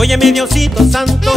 Óyeme Diosito Santo,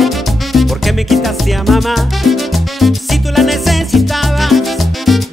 ¿por qué me quitaste a mamá? Si tú la necesitabas,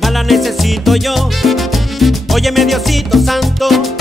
más la necesito yo. Óyeme Diosito Santo.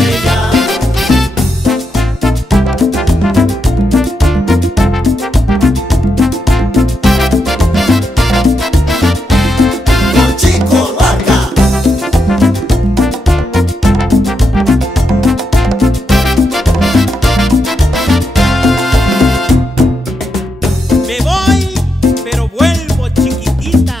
pero vuelvo chiquitita.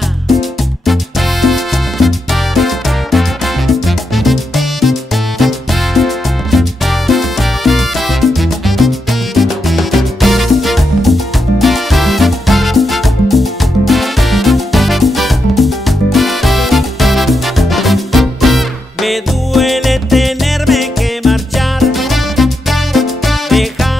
Me duele tener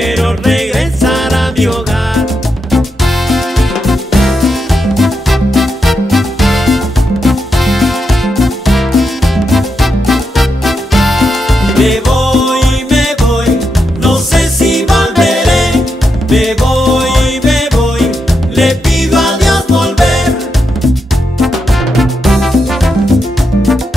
quiero regresar a mi hogar. Me